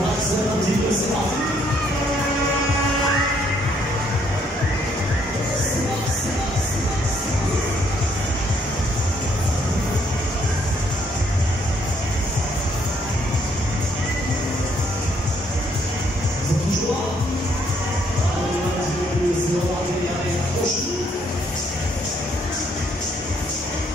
Marcelo Dias Alves.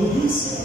ladies.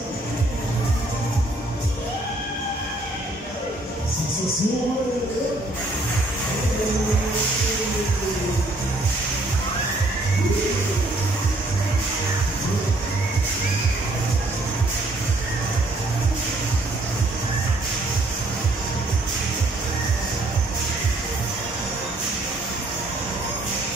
Sexy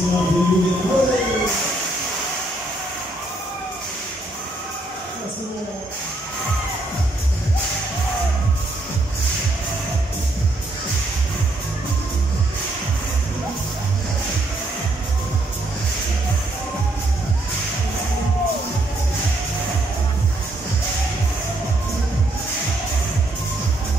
you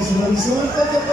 se realizó el el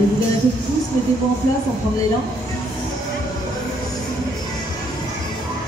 Allez, vous avez un peu de pouce, mettez-vous en place, on prend l'élan.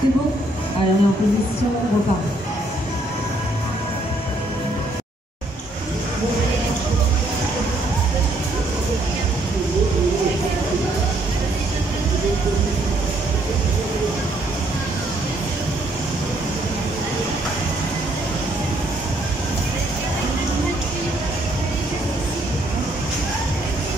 C'est bon? Allez, on est en position, on repart.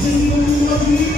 Never do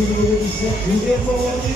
it, never do it,